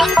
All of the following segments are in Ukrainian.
Надміру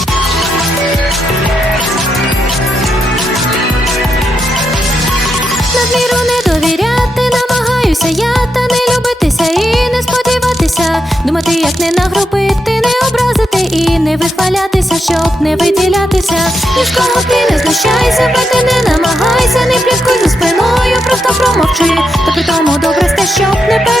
не довіряти, намагаюся я та не любитися і не сподіватися. Думати, як не нагрубити, не образити і не вихвалятися, щоб не виділятися. Ні з кого ти не знущайся, проте не намагайся, не пліткуй за спиною, просто промовчи. Та при тому добре сте, щоб не перетнути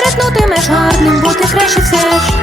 меж гарним, бути краще все ж.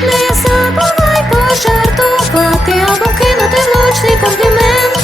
Не забувай пожартувати або кинути влучний комплімент.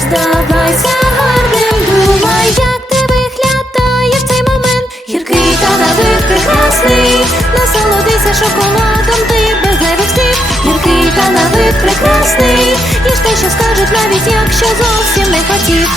Здавайся гарним, думай, як ти виглядаєш цей момент. Гіркий та на прекрасний, насолодися шоколадом, ти без зайвих слів. Гіркий та на вид прекрасний, їж те, що скажуть, навіть якщо зовсім не хотів.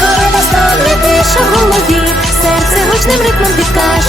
Коли настане тиша в голові, серце гучним ритмом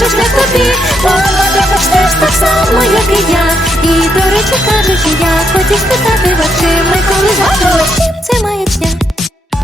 підкаже шлях тобі. Воно ти почнеш так само, як і я. І до речі, кажучи, я хотів спитати очима, коли згадувалась, втім, це маячня.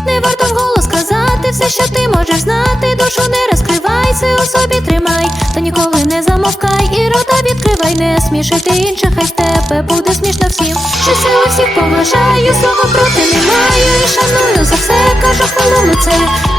Не варто вголос сказати все, що ти можеш знати. Душу не розкривай, це у собі тримай, та ніколи не замовкай і рота відкривай, не смішити інших, хай з тебе буде смішно всім. Що сили всіх поважаю, слова проти не маю і шаную за все, кажу хвалу лице.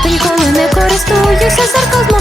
Та ніколи не користуюся сарказмом,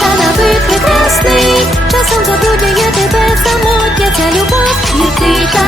Та на вид прекрасний Часом забруднює тебе самотня ця любов Гіркий та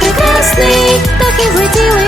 прекрасний Так і влетіли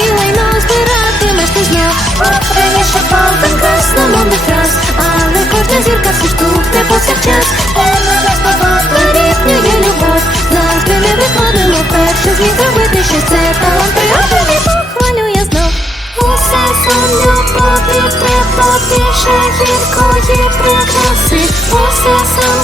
Усе сон побільше гіркої прикраси. Усе сон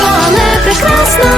Гірко, але прекрасно.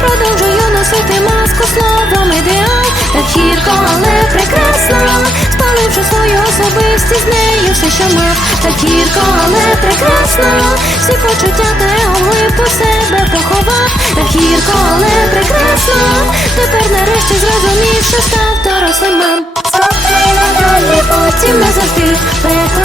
Продовжую носити маску словом ідеал. Так гірко, але прекрасно. Спаливши свою особистість з нею все, що мав. Так гірко, але прекрасно. Всі почуття глиб у себе поховав. Так гірко, але прекрасно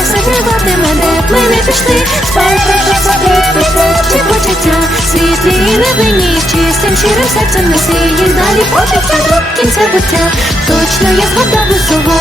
Пекло согріватиме, мене, ми не пішли. Спай, прошу собі, чи почуття? Світлі і невинні, чистим, щирим серцем неси. Їх далі Почуття до кінця буття. Точно я згадав людина